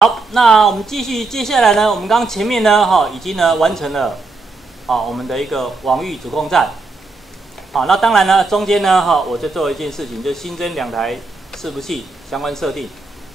好，那我们继续，接下来呢，我们刚前面呢，哈，已经呢完成了，啊，我们的一个网域主控站，好，那当然呢，中间呢，哈，我就做一件事情，就新增两台伺服器相关设定。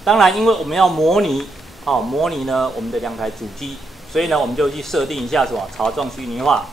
当然，因为我们要模拟，哦，模拟呢我们的两台主机，所以呢，我们就去设定一下什么槽状虚拟化。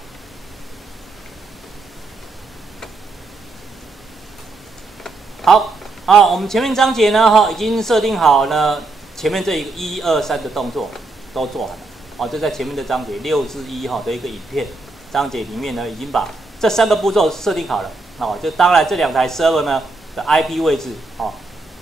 好，好，我们前面章节呢，哈，已经设定好呢。前面这一个一二三的动作都做完了，哦，就在前面的章节六至一哈的一个影片章节里面呢，已经把这三个步骤设定好了，哦，就当然这两台 server 呢的 IP 位置，哦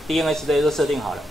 ，DNS 这些都设定好了，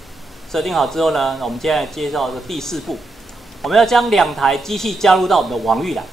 设定好之后呢，我们接下来介绍的第四步，我们要将两台机器加入到我们的网域来，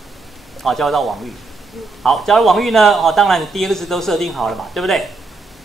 啊，加入到网域，好，加入网域呢，哦，当然 DNS 都设定好了嘛，对不对？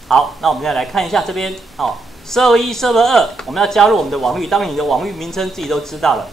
好，那我们现在来看一下这边，哦。Server 一、Server 二，我们要加入我们的网域。当然，你的网域名称自己都知道了。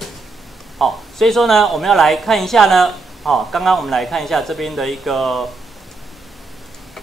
好，所以说呢，我们要来看一下呢。好，刚刚我们来看一下这边的一个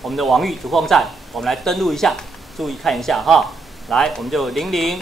我们的网域主控站，我们来登录一下，注意看一下哈。来，我们就零零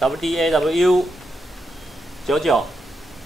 wdaw 九九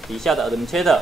底下的 administrator。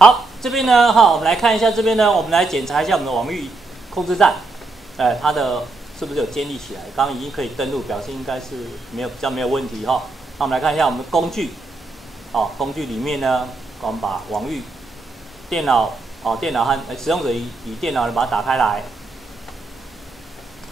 好，这边呢，哈，我们来看一下这边呢，我们来检查一下我们的网域控制站，哎，它的是不是有建立起来？刚刚已经可以登录，表示应该是没有比较没有问题哈。那我们来看一下我们的工具，哦，工具里面呢，我们把网域电脑，哦，电脑和使用者以以电脑把它打开来。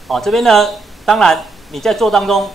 哦，这边呢，当然你在做当中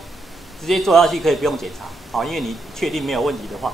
直接做下去可以不用检查，哦，因为你确定没有问题的话。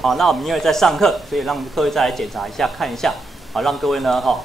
好，那我们因为在上课，所以让各位再来检查一下，看一下，好，让各位呢，哈，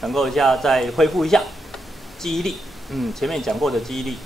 能够一下再恢复一下记忆力，嗯，前面讲过的记忆力。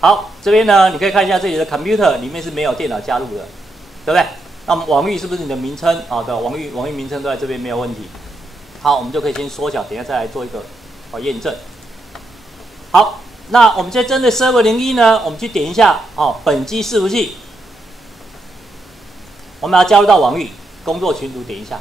好，这边呢，你可以看一下这里的 computer 里面是没有电脑加入的，对不对？那么网域是不是你的名称？好的，网域网域名称都在这边没有问题。好，我们就可以先缩小，等下再来做一个哦验证。好，那我们现在针对 server 零一呢，我们去点一下哦，本机伺服器。我们要加入到网域工作群组，点一下。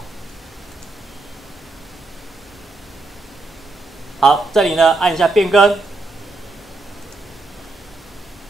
好，这里呢按一下变更。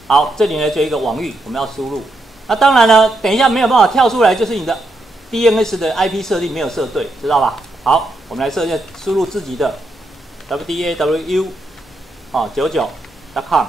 好，这里呢就一个网域，我们要输入。那当然呢，等一下没有办法跳出来，就是你的 DNS 的 IP 设定没有设对，知道吧？好，我们来设一下，输入自己的 WDAWU 啊九九 .com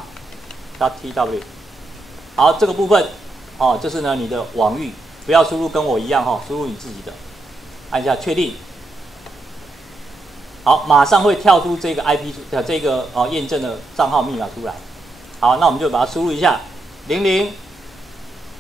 .tw。好，这个部分哦，就是呢你的网域。不要输入跟我一样哈，输入你自己的，按下确定。好，马上会跳出这个 IP 的这个哦验证的账号密码出来。好，那我们就把它输入一下，零零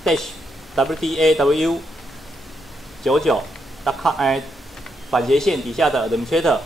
dash wdaw 九九 .com 哎，反斜线底下的 administrator。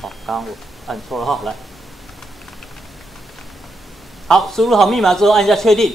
好，刚刚我按错了哈，来。好，输入好密码之后，按一下确定。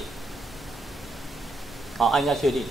好，按一下确定。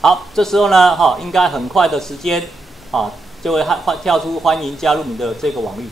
好，这时候呢，哈，应该很快的时间，啊，就会欢欢跳出欢迎加入你的这个网域。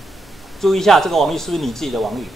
注意一下，这个网域是不是你自己的网域？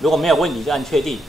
如果没有问题，就按确定。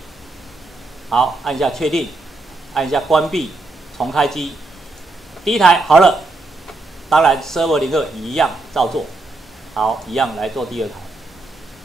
好，按一下确定，按一下关闭，重开机。第一台好了，当然 Server 零二一样照做。好，一样来做第二台，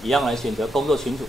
一样来选择工作群组。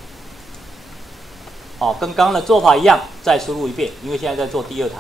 哦，跟刚刚的做法一样，再输入一遍，因为现在在做第二台。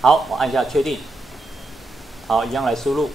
好，我按下确定。好，一样来输入。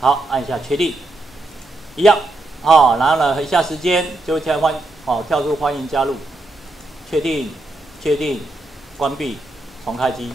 好，按一下确定，一样，好，然后呢，一下时间就会跳欢，好，跳出欢迎加入，确定，确定，关闭，重开机。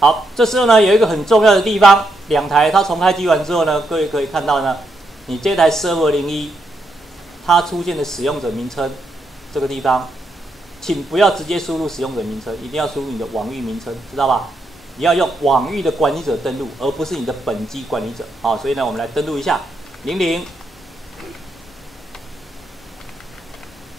好，这时候呢，有一个很重要的地方，两台它重开机完之后呢，各位可以看到呢，你这台 Server 零一，它出现的使用者名称这个地方，请不要直接输入使用者名称，一定要输入你的网域名称，知道吧？你要用网域的管理者登录，而不是你的本机管理者。好，所以呢，我们来登录一下零零。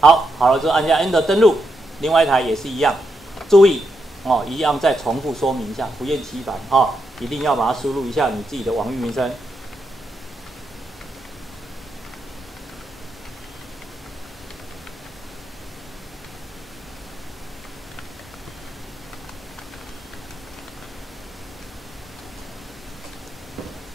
好，好了之后按下 Enter 登录，另外一台也是一样，注意哦，一样再重复说明一下，不厌其烦哈，一定要把它输入一下你自己的网域名称。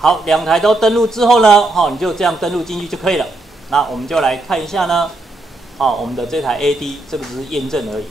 好，两台都登录之后呢，好，你就这样登录进去就可以了。那我们就来看一下呢，好，我们的这台 AD 这个只是验证而已。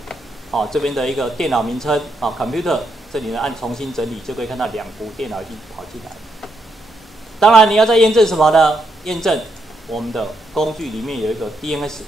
好，这边的一个电脑名称，啊，computer，这里呢按重新整理就可以看到两部电脑已经跑进来。当然你要再验证什么呢？验证我们的工具里面有一个 DNS。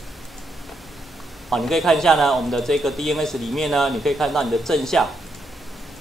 好，你可以看一下呢，我们的这个 DNS 里面呢，你可以看到你的正向，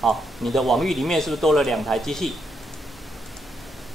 好，你的网域里面是不是多了两台机器？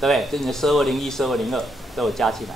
对不对？这你的 server 零一、server 零二都有加起来。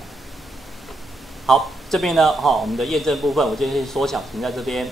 好，这边呢，哈，我们的验证部分，我就先缩小，停在这边。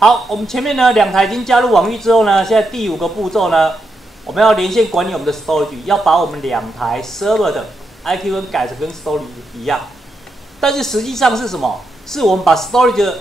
好，我们前面呢两台已经加入网域之后呢，现在第五个步骤呢，我们要连线管理我们的 storage，要把我们两台 server 的 IPv 改成跟 storage 一样。但是实际上是什么？是我们把 storage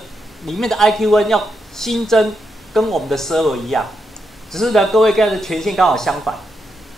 里面的 IPv 要新增跟我们的 server 一样，只是呢，各位盖的权限刚好相反，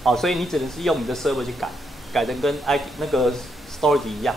好，所以你只能是用你的 server 去改，改成跟 i 那个 storage 一样，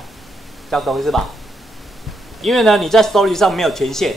这样懂意思吧？因为呢，你在 storage 上没有权限，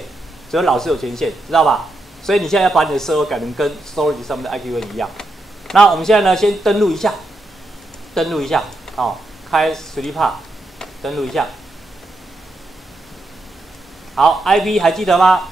只有老师有权限，知道吧？所以你现在要把你的 server 改成跟 storage 上面的 IQV 一样。那我们现在呢，先登录一下，登录一下，哦，开 s l e e p a 登录一下，好，IP 还记得吗？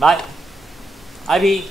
来，IP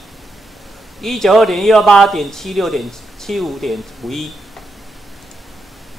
一九二点一二八点七六点七五点五一。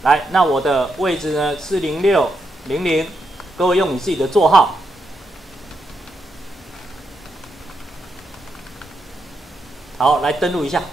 来，那我的位置呢是零六零零，各位用你自己的座号。好，来登录一下，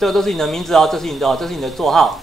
这个都是你的名字哦，这是你的，这是你的座号，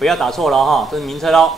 不要打错了哈，这是名称哦。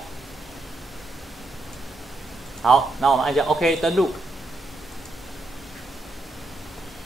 好，那我们按下 OK 登录。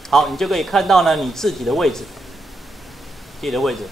好，你就可以看到呢，你自己的位置，自己的位置。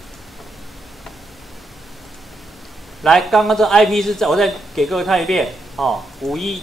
来，刚刚这 IP 是在，我再给各位看一遍，哦，五一。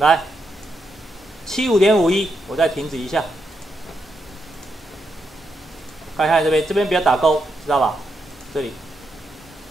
来，七五点五一，我再停止一下。看看这边，这边不要打勾，知道吧？这里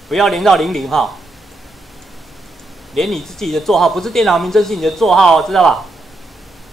不要连到零零哈，连你自己的座号，不是电脑名称，是你的座号，知道吧？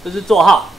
这是座号。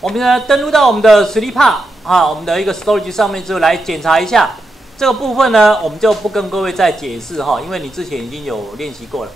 我们呢登录到我们的 Sleepa 啊，我们的一个 Storage 上面之后来检查一下这个部分呢，我们就不跟各位再解释哈，因为你之前已经有练习过了。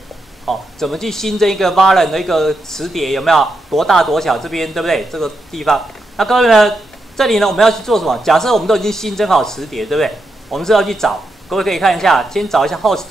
好，怎么去新增一个 Valen 的一个磁碟？有没有多大多小？这边对不对？这个地方。那各位呢？这里呢，我们要去做什么？假设我们都已经新增好磁碟，对不对？我们是要去找，各位可以看一下，先找一下 host，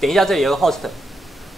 点一下这里有个 host，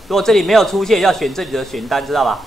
如果这里没有出现，要选这里的选单，知道吧？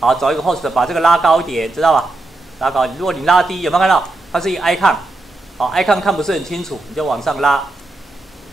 好，找一个 host，把这个拉高一点，知道吧？拉高，如果你拉低，有没有看到？它是一个 icon，好，icon 看不是很清楚，你就往上拉，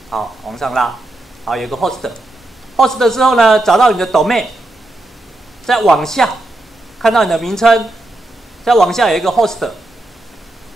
好，往上拉，好，有个 host，host 之后呢，找到你的 domain，再往下。看到你的名称，再往下有一个 host，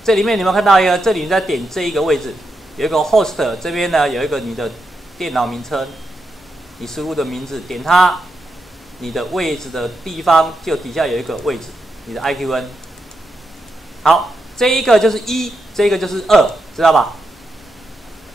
这里面你们看到一个，这里在点这一个位置，有一个 host，这边呢有一个你的电脑名称，你输入的名字，点它，你的位置的地方就底下有一个位置，你的 IQN。好，这一个就是一，这个就是二，知道吧？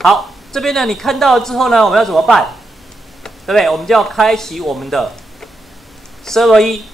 好，这边呢你看到之后呢，我们要怎么办？对不对？我们就要开启我们的 Server 一。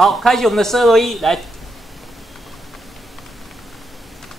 好，开启我们的 Server 一来，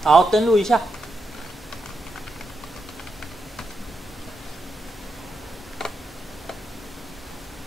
好，登录一下。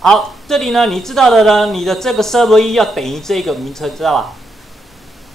好，这里呢，你知道的呢，你的这个 Server 一要等于这个名称，知道吧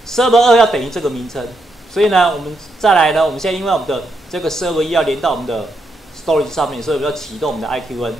？Server 二要等于这个名称，所以呢，我们再来呢，我们现在因为我们的这个 Server 一要连到我们的 Storage 上面，所以我们要启动我们的 IQN，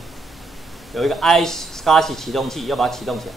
有一个 i s c a s i 启动器，要把它启动起来。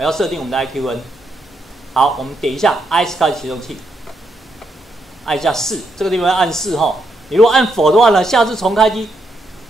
还要设定我们的 IQN，好，我们点一下 iSCSI 启动器，按一下四，这个地方要按四哈。你如果按否的话呢，下次重开机，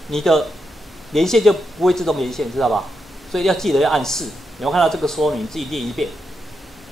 你的连线就不会自动连线，知道吧？所以要记得要按四。你会看到这个说明，自己念一遍，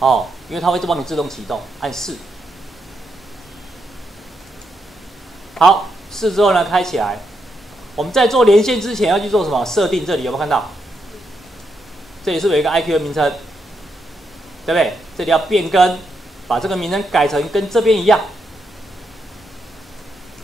哦，因为它会帮你自动启动，按四。好，四之后呢，开起来。我们在做连线之前要去做什么？设定这里有没有看到？这里是有一个 IQ 的名称，对不对？这里要变更，把这个名称改成跟这边一样。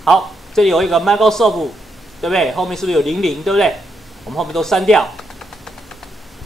好，这里有一个 Microsoft，对不对？后面是不是有零零，对不对？我们后面都删掉，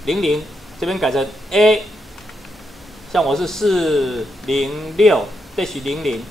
零零这边改成 A，像我是四零六 dash 零零，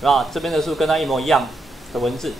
是吧？这边的数跟它一模一样的文字。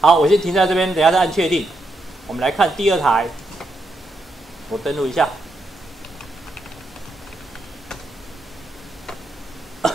好，我先停在这边，等下再按确定。我们来看第二台，我登录一下。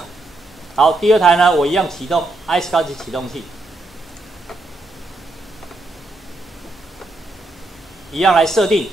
好，第二台呢，我一样启动 iSCSI 启动器，一样来设定。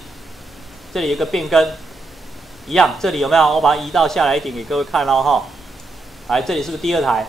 这里有个变更，一样，这里有没有？我把它移到下来一点给各位看喽哈。来，这里是不是第二台？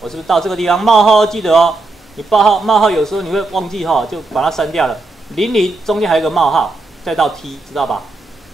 我是不是到这个地方冒号？记得哦，你冒号冒号有时候你会忘记哈，就把它删掉了。零零中间还有个冒号，再到 T，知道吧？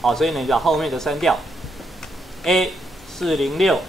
好，所以呢，把后面的删掉。A 四零六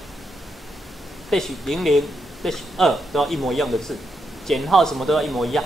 ，dash 零零 dash 二都要一模一样的字，减号什么都要一模一样。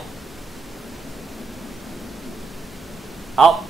好，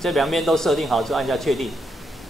这两边都设定好，就按下确定，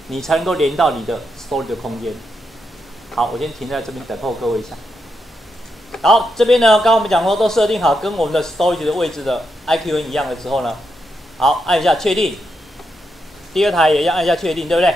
你才能够连到你的 storage 的空间。好，我先停在这边等候各位一下。好，这边呢，刚刚我们讲过都设定好，跟我们的 storage 的位置的 IQN 一样的之后呢，好，按一下确定。第二台也要按一下确定，对不对？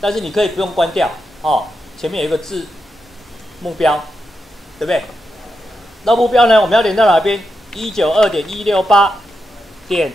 但是你可以不用关掉哦，前面有一个字目标，对不对？那目标呢，我们要连到哪边？一九二点一六八点，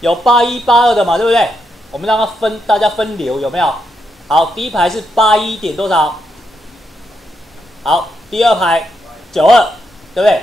有八一八二的嘛，对不对？我们让它分，大家分流有没有？好，第一排是八一点多少？好，第二排九二，对不对？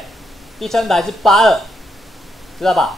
第三排是八二，知道吧？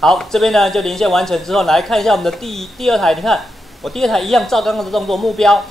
好，这边呢就连线完成之后，来看一下我们的第第二台。你看，我第二台一样照刚刚的动作，目标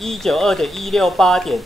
一九二点一六八点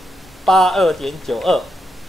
八二点九二，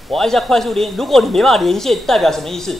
我按下快速连。如果你没办法连线，代表什么意思？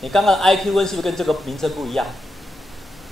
你刚刚 IQ 温是不是跟这个名称不一样？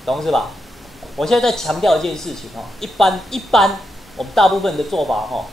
懂是吧？我现在在强调一件事情哦，一般一般我们大部分的做法哈，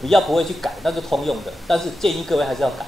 比较不会去改，那是通用的。但是建议各位还是要改。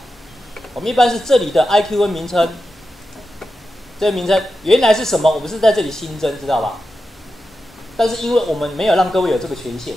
我们一般是这里的 IQN 名称，这个名称原来是什么？我们是在这里新增，知道吧？但是因为我们没有让各位有这个权限，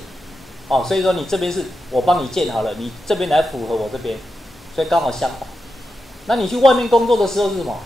哦，所以说你这边是我帮你建好了，你这边来符合我这边，所以刚好相反。那你去外面工作的时候是什么？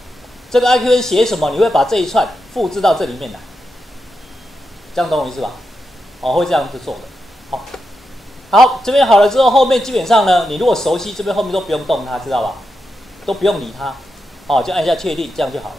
这个 IQN 写什么？你会把这一串复制到这里面来。这样懂我意思吧？哦，会这样子做的。好，好，这边好了之后，后面基本上呢，你如果熟悉，这边后面都不用动它，知道吧？都不用理它，哦，就按下确定，这样就好了。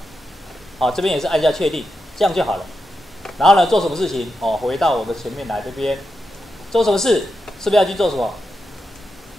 好，这边也是按下确定，这样就好了。然后呢，做什么事情？哦，回到我的前面来这边，做什么事？是不是要去做什么？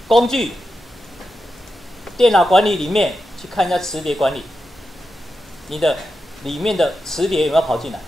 工具，电脑管理里面去看一下磁碟管理，你的里面的磁碟有没有跑进来？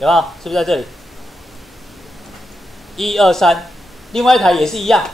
有没有？是不是在这里？一二三，另外一台也是一样。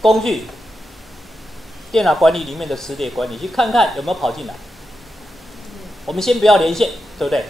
工具，电脑管理里面的磁碟管理，去看看有没有跑进来。我们先不要连线，对不对？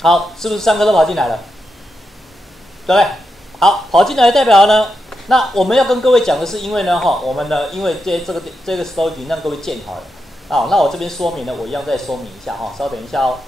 好，是不是三个都跑进来了？对不对？好，跑进来代表呢，那我们要跟各位讲的是，因为呢，哈，我们呢，因为这这个这个 storage 让各位建好了，啊，那我这边说明呢，我一样再说明一下哈，稍等一下哦。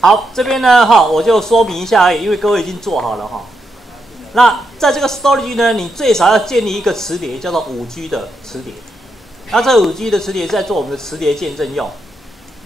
好，这边呢，哈，我就说明一下而已，因为各位已经做好了哈。那在这个 storage 呢，你最少要建立一个磁碟，叫做五 G 的磁碟。那这五 G 的磁碟在做我们的磁碟见证用，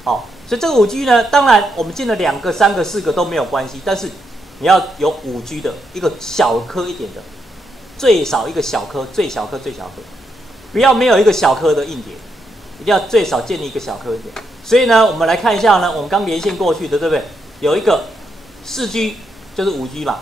好。所以这个五 G 呢，当然我们建了两个、三个、四个都没有关系，但是你要有五 G 的一个小颗一点的，最少一个小颗，最小颗最小颗，不要没有一个小颗的硬碟，一定要最少建立一个小颗一点。所以呢，我们来看一下呢，我们刚连线过去的，对不对？有一个四 G 就是五 G 嘛，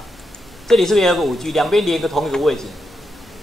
这里是不是有个五 G？两边连一个同一个位置。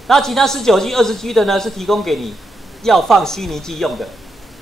那其他十九 G、二十 G 的呢，是提供给你要放虚拟机用的，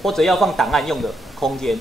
或者要放档案用的空间。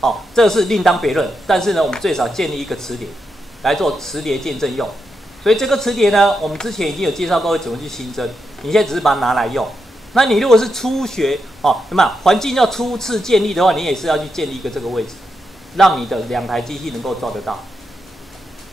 哦，这是另当别论，但是呢，我们最少建立一个磁碟来做磁碟见证用。所以这个磁碟呢，我们之前已经有介绍各位怎么去新增，你现在只是把它拿来用。那你如果是初学哦，那么环境要初次建立的话，你也是要去建立一个这个位置，让你的两台机器能够抓得到。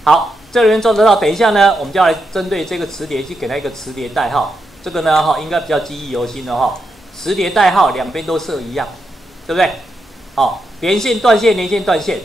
好，这边抓得到，等一下呢，我们就要来针对这个磁碟去给它一个磁碟代号。这个呢，哈，应该比较记忆犹新的哈，磁碟代号两边都设一样，对不对？好。连线断线，连线断线，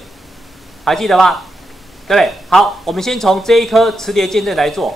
还记得吧？对不对？好，我们先从这一颗磁碟见证来做。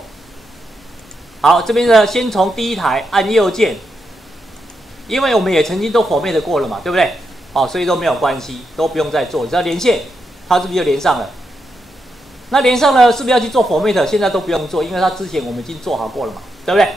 好，这边呢，先从第一台按右键，因为我们也曾经都火灭的过了嘛，对不对？好，所以都没有关系，都不用再做。只要连线，它是不是就连上了？那连上了，是不是要去做火灭的？现在都不用做，因为它之前我们已经做好过了嘛，对不对？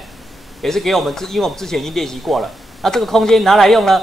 也是给我们之，因为我们之前已经练习过了。那这个空间拿来用呢？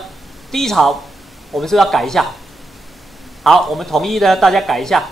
低潮，我们是不是要改一下？好，我们统一的，大家改一下，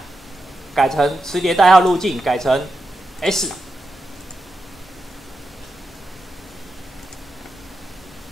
改成磁碟代号路径，改成 S。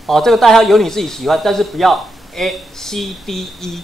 哦，这个代号有你自己喜欢，但是不要 A、C、D、E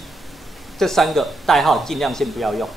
这三个代号，尽量先不要用，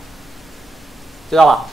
知道吧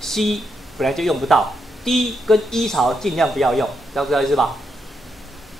？C 本来就用不到，D 跟 E 槽尽量不要用，知道这意思吧？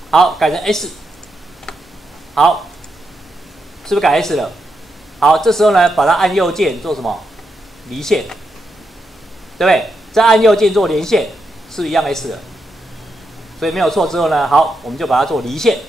好，改成 S。好，是不是改 S 了？好，这时候呢，把它按右键做什么？离线，对不对？再按右键做连线，是一样 S 的，所以没有错。之后呢，好，我们就把它做离线。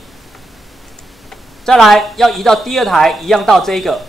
再来要移到第二台，一样到这个，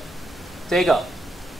这个，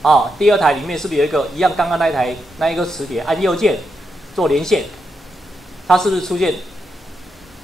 啊，第二台里面是不是有一个一样？刚刚那一台那一个磁碟，按右键做连线，它是不是出现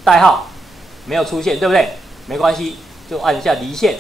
代号？没有出现，对不对？没关系，就按一下离线。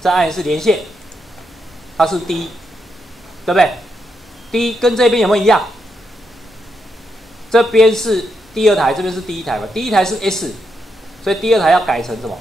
再按一次连线，它是 D，对不对？D 跟这边有没有一样？这边是第二台，这边是第一台嘛？第一台是 S，所以第二台要改成什么？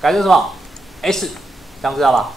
改成什么？S，这样知道吧？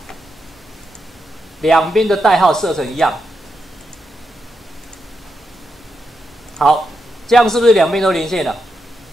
两边的代号设成一样。好，这样是不是两边都连线了？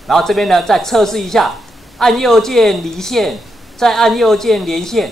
然后这边呢，再测试一下，按右键离线。再按右键连线，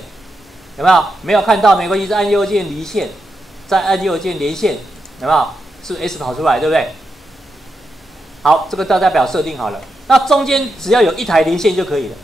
有没有？没有看到没关系，再按右键离线，再按右键连线，有没有？是 S 跑出来，对不对？好，这个大代表设定好了。那中间只要有一台连线就可以了，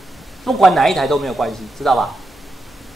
不管哪一台都没有关系，知道吧？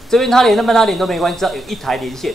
这边它连，那边它连都没关系，只要有一台连线。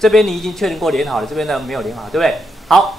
这边你已经确认过连好了，这边呢没有连好，对不对？好，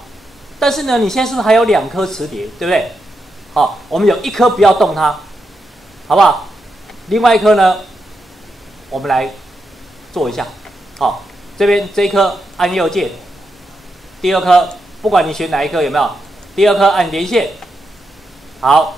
但是呢，你现在是不是还有两颗磁碟，对不对？好，我们有一颗不要动它，好不好？另外一颗呢，我们来做一下。好，这边这一颗按右键，第二颗不管你选哪一颗有没有？第二颗按连线。好，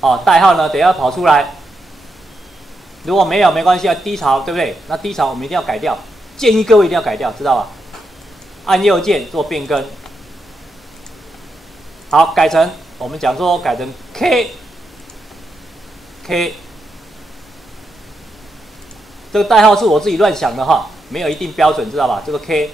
哦，代号呢？等下跑出来。如果没有没关系啊，低潮对不对？那低潮我们一定要改掉，建议各位一定要改掉，知道吧？按右键做变更。好，改成我们讲说改成 K K。这个代号是我自己乱想的哈，没有一定标准，知道吧？这个 K，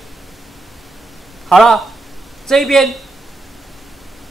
好了，这一边，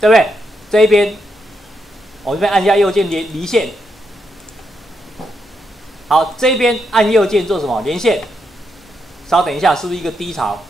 对不对？这一边，我这边按下右键连离线。好，这边按右键做什么？连线。稍等一下，是不是一个低潮？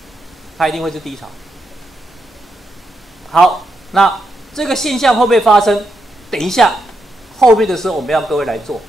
它一定会是低潮。好，那这个现象会不会发生？等一下后面的时候我们要各位来做。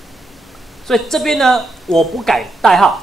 所以这边呢，我不改代号，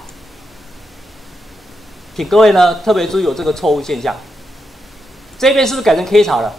请各位呢特别注意有这个错误现象。这边是不是改成 K 潮了？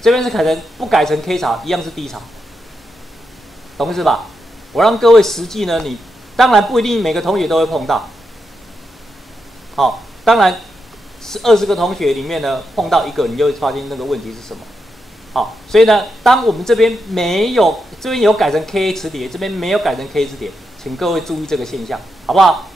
这边是可能不改成 K 潮，一样是低潮，懂意思吧？我让各位实际呢，你当然不一定每个同学都会碰到。好，当然是二十个同学里面呢碰到一个，你就会发现那个问题是什么。好，所以呢，当我们这边没有这边有改成 K 磁碟，这边没有改成 K 磁碟，请各位注意这个现象，好不好？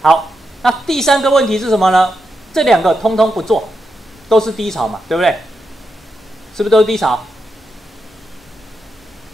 好，那第三个问题是什么呢？这两个通通不做，都是低潮嘛，对不对？是不是都是低潮？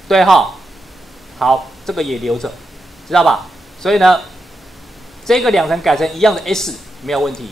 对哈，好，这个也留着，知道吧？所以呢，这个两层改成一样的 S 没有问题，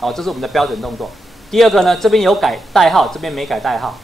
好，这是我们的标准动作。第二个呢，这边有改代号，这边没改代号，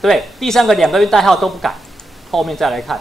对第三个两个月代号都不改，后面再来看。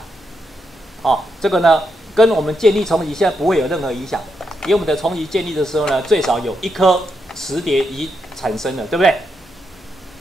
哦，这个呢，跟我们建立重移现在不会有任何影响，因为我们的重移建立的时候呢，最少有一颗磁碟已产生了，对不对？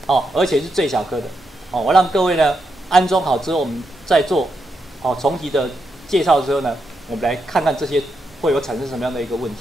哦，而且是最小颗的。哦，我让各位呢安装好之后，我们再做哦重提的介绍的时候呢，我们来看看这些会有产生什么样的一个问题。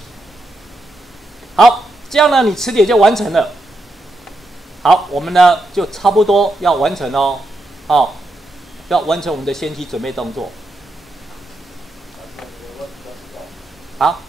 好，这样呢，你磁碟就完成了。好，我们呢就差不多要完成哦，哦，要完成我们的先期准备动作。好。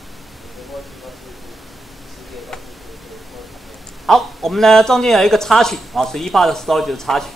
好，我们呢中间有一个插曲啊，十一帕的 storage 的插曲，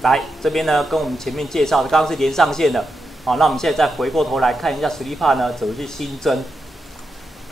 来这边呢跟我们前面介绍的刚刚是连上线的，好，那我们现在再回过头来看一下十一帕呢怎么去新增。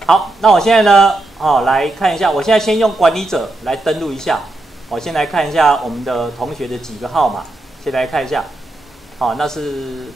好，那我现在呢，哦来看一下，我现在先用管理者来登录一下，我先来看一下我们的同学的几个号码，先来看一下，好，那是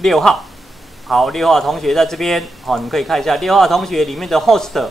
六号，好，六号同学在这边，好，你可以看一下六号同学里面的 host。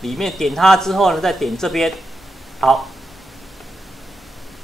里面点它之后呢，再点这边，好，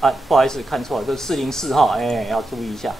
啊，不好意思，看错了，这是四零四号，哎，要注意一下，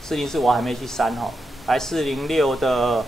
四零四我还没去删哈，来四零六的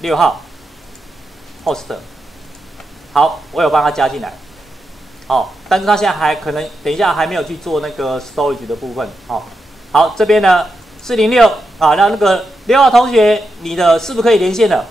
六号，host，好，我有帮他加进来，好，但是他现在还可能等一下还没有去做那个 storage 的部分，好，好，这边呢四零六啊，那那个六号同学，你的是不是可以连线的？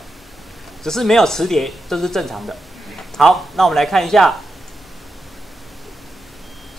只是没有磁碟，这是正常的。好，那我们来看一下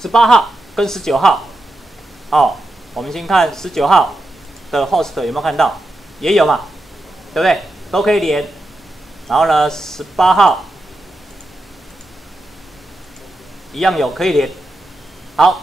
十八号跟十九号。哦，我们先看十九号的 host 有没有看到？也有嘛，对不对？都可以连。然后呢，十八号一样有可以连。好，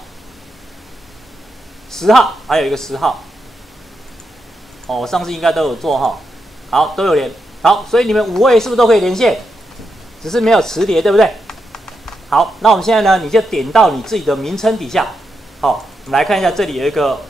十号还有一个十号。哦，我上次应该都有做哈。好，都有连。好，所以你们五位是不是都可以连线？只是没有磁碟，对不对？好，那我们现在呢，你就点到你自己的名称底下。好，我们来看一下，这里有一个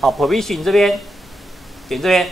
好 provision 这边，点这边，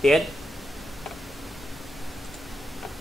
点。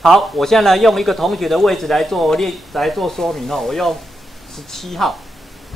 好，我现在呢用一个同学的位置来做练来做说明哦，我用十七号，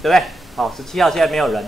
对不对？好，十七号现在没有人，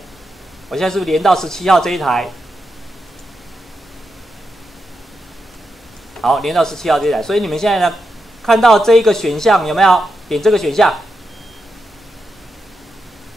我现在是不是连到十七号这一台？好，连到十七号这一台，所以你们现在呢，看到这一个选项有没有？点这个选项。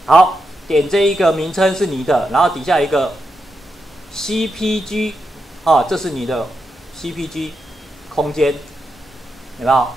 好，点这一个名称是你的，然后底下一个 CPG，啊，这是你的 CPG 空间，有没有？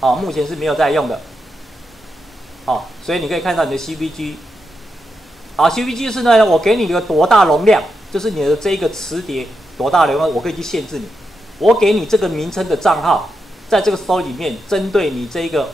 哦，目前是没有在用的。好，所以你可以看到你的 CVG。好，CVG 是呢，我给你一个多大容量，就是你的这一个磁碟多大容量，我可以去限制你。我给你这个名称的账号，在这个 store 里面，针对你这一个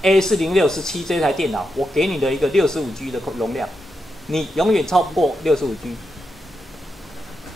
A 四零六十七这台电脑，我给你的一个六十五 G 的容量，你永远超不过六十五 G，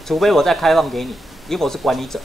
除非我再开放给你，因为我是管理者，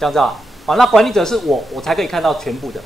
这样子啊？好，那管理者是我，我才可以看到全部的，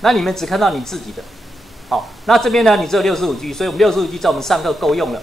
那你们只看到你自己的。好，那这边呢，你只有六十五 G，所以我们六十五 G 在我们上课够用了。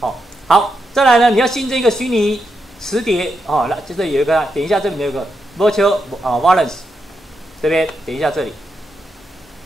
好，好，再来呢，你要新增一个虚拟。磁碟哦，来，就这有一个，点一下这里有一个 virtual 啊 valence，这边点一下这里。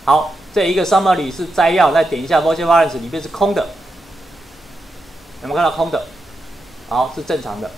好，这一个 summary 是摘要，再点一下 virtual valence 里面是空的，有没有看到空的？好，是正常的。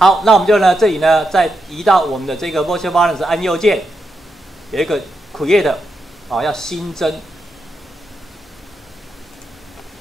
好，那我们就呢，这里呢，再移到我们的这个 virtual balance，按右键，有一个 create，啊，要新增。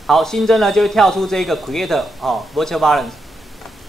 好，新增呢就会跳出这个 create，哦，virtual balance。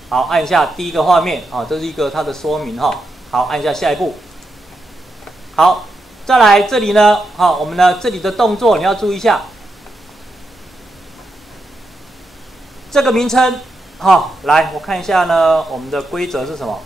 好，按一下第一个画面，啊，这是一个它的说明哈。好，按一下下一步。好，再来这里呢，好，我们呢这里的动作你要注意一下，这个名称。好，来我看一下呢，我们的规则是什么？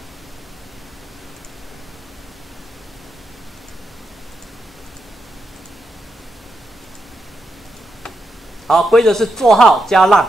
好，规则是座号加浪，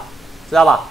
知道吧？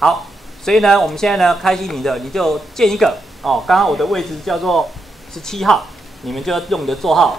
好，所以呢，我们现在呢，开启你的，你就建一个哦。刚刚我的位置叫做十七号，你们就要用你的座号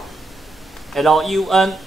，L U N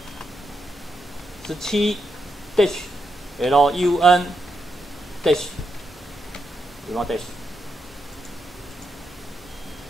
十七 dash L U N dash。有吗？对，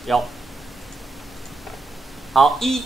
有。好，一，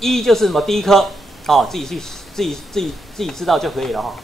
一就是什么？第一颗，哦，自己去，自己自己自己知道就可以了哈。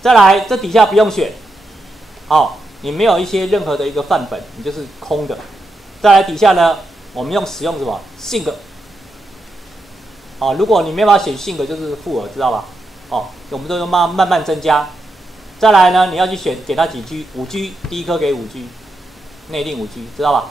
再来，这底下不用选，好，你没有一些任何的一个范本，你就是空的。再来底下呢，我们用使用什么？性格。哦，如果你没法选性格，就是负额，知道吧？哦，我们都用慢慢慢增加。再来呢，你要去选给它几 G，五 G，第一颗给五 G，内定五 G，知道吧？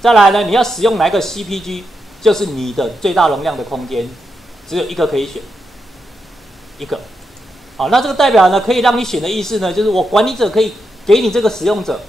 再来呢，你要使用哪个 CPG，就是你的最大容量的空间，只有一个可以选，一个。好，那这个代表呢，可以让你选的意思呢，就是我管理者可以给你这个使用者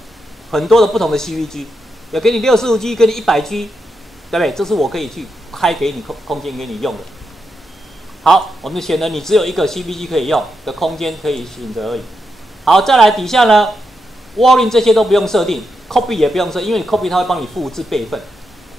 很多的不同的 CPG，有给你六十五 G，给你一百 G，对不对？这是我可以去开给你空空间给你用的。好，我们选的你只有一个 CPG 可以用的空间可以选择而已。好，再来底下呢，Warning 这些都不用设定，Copy 也不用设，因为 Copy 它会帮你复制备份，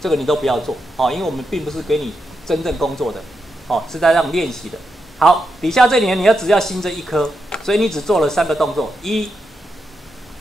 这个你都不要做。好，因为我们并不是给你真正工作的，哦，是在让练习的。好，底下这里呢你要只要新增一颗，所以你只做了三个动作：一，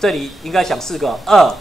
这里应该想四个；二，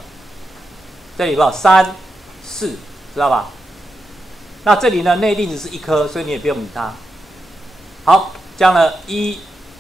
这里吧，三、四，知道吧？那这里呢，内定只是一颗，所以你也不用理它。好，样呢一、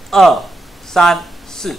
二、三、四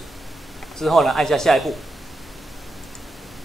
之后呢，按下下一步。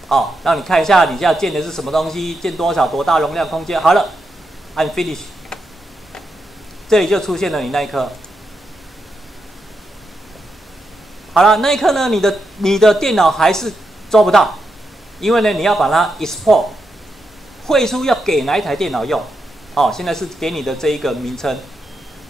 好，让你看一下你要建的是什么东西，建多少、多大容量空间。好了，按 Finish，这里就出现了你那一颗。好了，那一刻呢，你的你的电脑还是抓不到，因为呢，你要把它 Export 汇出要给哪一台电脑用。哦，现在是给你的这一个名称。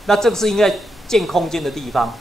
那这个是应该建空间的地方，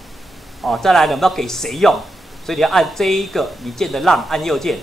哦，再来呢，我们要给谁用？所以你要按这一个你建的浪，按右键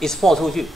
，export 出去，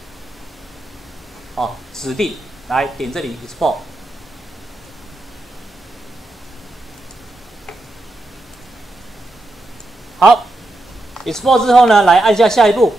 哦，指定来点这里 export，好，export 之后呢，来按下下一步，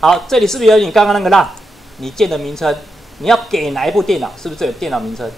好，这里是不是有你刚刚那个浪？你建的名称，你要给哪一部电脑？是不是这个电脑名称？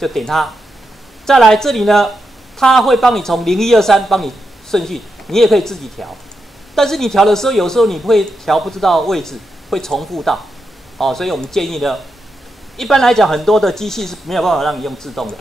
就点它，再来这里呢，它会帮你从零一二三帮你顺序，你也可以自己调，但是你调的时候，有时候你会调不知道位置，会重复到，哦，所以我们建议呢，一般来讲，很多的机器是没有办法让你用自动的，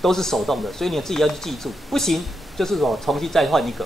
都是手动的，所以你自己要去记住，不行就是说重新再换一个，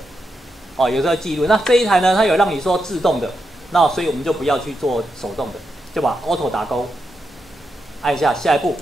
哦，有时候记录。那这一台呢，它有让你说自动的，那所以我们就不要去做手动的，就把 Auto 打勾，按一下下一步。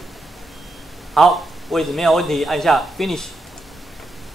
好，位置没有问题，按下 Finish，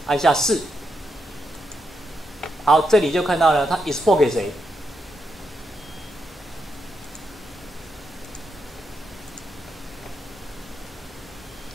按下四。好，这里就看到了，它 Export 给谁？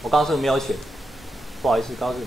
我告诉你没有选，不好意思，告诉你。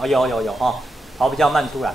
啊，有有有哈，好，比较慢出来。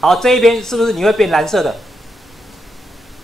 好，这一边是不是你会变蓝色的？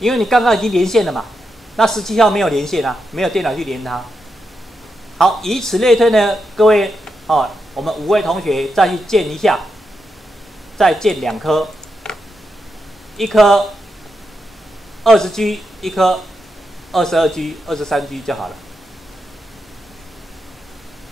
因为你刚刚已经连线了嘛。那十七号没有连线啊，没有电脑去连它。好，以此类推呢，各位哦，我们五位同学再去建一下，再建两颗，一颗二十 G，一颗二十二 G、二十三 G 就好了，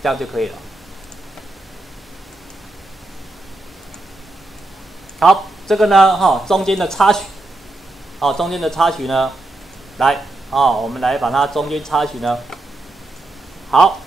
这样就可以了。好，这个呢，哈，中间的插曲，哦，中间的插曲呢，来。哦，我们来把它中间插曲呢，好，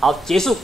好，结束。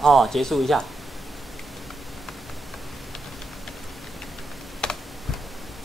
哦，结束一下。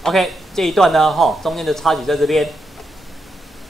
OK，这一段呢，哈，中间的插曲在这边。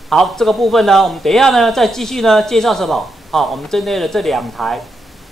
好，这个部分呢，我们等一下呢，再继续呢介绍什么？好，我们针对的这两台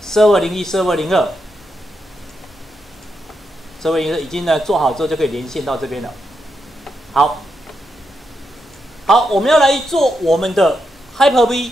，Server 零一、Server 零二，Server 零二已经呢做好之后，就可以连线到这边了。好，好，我们要来做我们的 Hyper-V，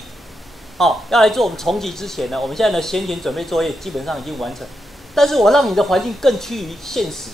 哦，要来做我们重启之前呢，我们现在的先前准备作业基本上已经完成，但是我让你的环境更趋于现实。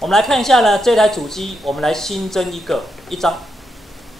我们来看一下呢，这台主机，我们来新增一个一张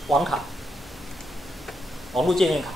网卡，网络界面卡。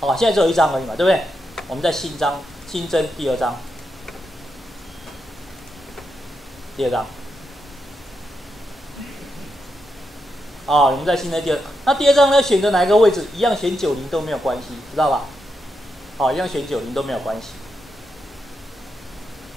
好吧，现在只有一张而已嘛，对不对？我们再新增新增第二张，第二张。啊，我们在新增第二，那第二张呢？选择哪一个位置？一样选九零都没有关系，知道吧？好，一样选九零都没有关系。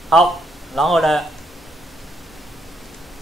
好，然后呢？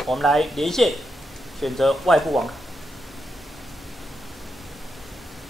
我们来连线，选择外部网卡。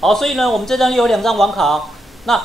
好，所以呢，我们这张有两张网卡。那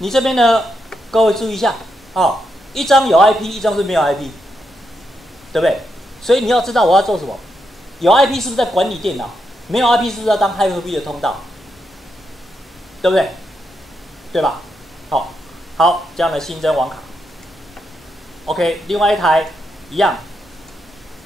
你这边呢，各位注意一下，啊，一张有 IP，一张是没有 IP，对不对？所以你要知道我要做什么。有 IP 是不是在管理电脑？没有 IP 是不是要当 Hyper-V 的通道？对不对？对吧？好，好，这样的新增网卡。OK，另外一台一样。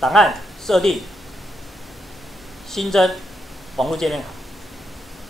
档案设定，新增网络界面卡，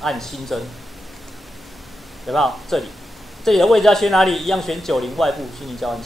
按新增，有没有？这里，这里的位置要选哪里？一样选九零外部虚拟交换器。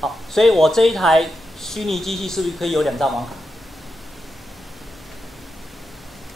好，所以我这一台虚拟机器是不是可以有两张网卡？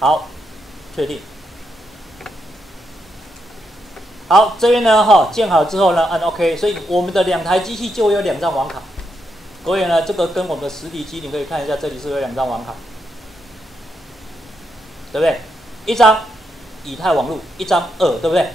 好，确定。好，这边呢，哈，建好之后呢，按 OK，所以我们的两台机器就会有两张网卡。各位呢，这个跟我们的实体机，你可以看一下，这里是有两张网卡，对不对？一张以太网络，一张二，对不对？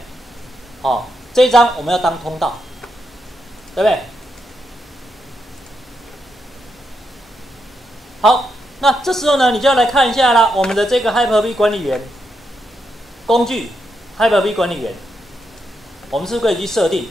哦，这一张我们要当通道，对不对？好，那这时候呢，你就要来看一下啦，我们的这个 Hyper-V 管理员工具，Hyper-V 管理员，我们是不是可以去设定？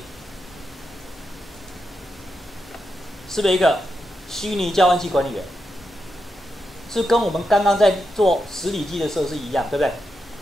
是不是一个虚拟交换器管理员？是跟我们刚刚在做实体机的时候是一样，对不对？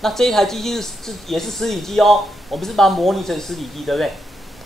那这一台机器是是也是实体机哦，我们是把它模拟成实体机，对不对？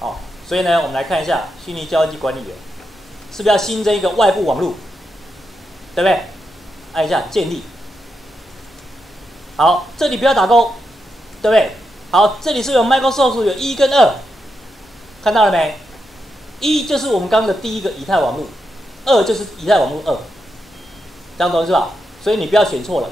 好，所以呢，我们来看一下虚拟交换机管理员，是不是要新增一个外部网络？对不对？按一下建立。好，这里不要打勾，对不对？好，这里是有 Microsoft 有一跟二，看到了没？一就是我们刚刚的第一个以太网络，二就是以太网络二，这样懂是吧？所以你不要选错了，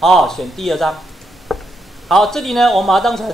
哦，选第二张。好，这里呢，我们把它当成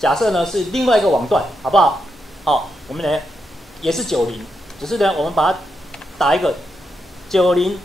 假设呢是另外一个网段，好不好？好，我们呢也是九零，只是呢我们把它打一个九零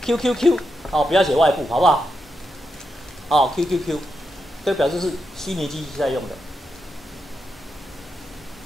QQQ，哦，不要写外部，好不好？哦，QQQ，这表示是虚拟机器在用的。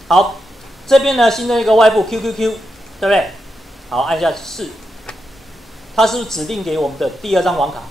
好，这边呢新增一个外部 QQQ，对不对？好，按下四，它是不是指定给我们的第二张网卡？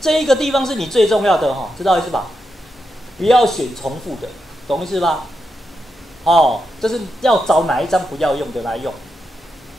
这一个地方是你最重要的哈，知道意思吧？不要选重复的，懂意思吧？哦，这是要找哪一张不要用的来用。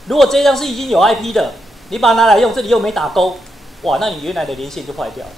如果这张是已经有 IP 的，你把它拿来用，这里又没打勾，哇，那你原来的连线就坏掉了。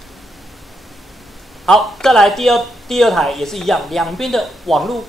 好，再来第二第二台也是一样，两边的网络。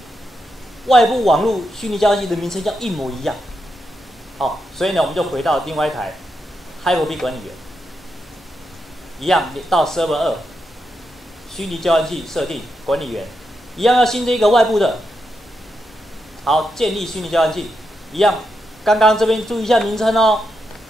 外部网络虚拟交换器的名称叫一模一样，好，所以呢，我们就回到另外一台 Hyper-V 管理员，一样到 Server 二，虚拟交换器设定管理员，一样要新增一个外部的，好，建立虚拟交换器，一样，刚刚这边注意一下名称哦，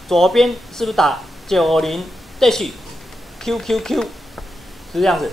左边是不是打九零 dash QQQ，是这样子，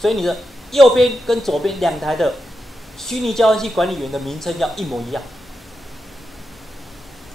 所以你的右边跟左边两台的。虚拟交换器管理员的名称要一模一样。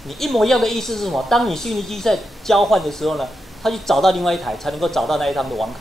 你一模一样的意思是什么？当你虚拟机在交换的时候呢，他去找到另外一台，才能够找到那一张的网卡。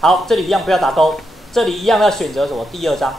好，这里一样不要打勾，这里一样要选择什么？第二张，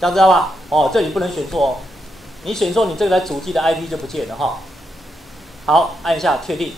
这样知道吧？哦，这里不能选错哦，你选错，你这台主机的 IP 就不见了哈。好，按一下确定。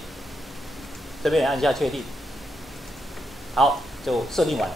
这边也按一下确定。好，就设定完。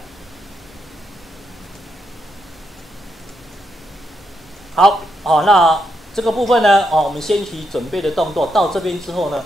好，哦，那这个部分呢，哦，我们先去准备的动作到这边之后呢，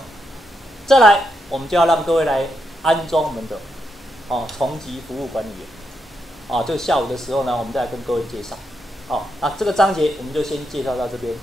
再来，我们就要让各位来安装我们的哦，重级服务管理员。哦，就下午的时候呢，我们再来跟各位介绍。好，那这个章节我们就先介绍到这边。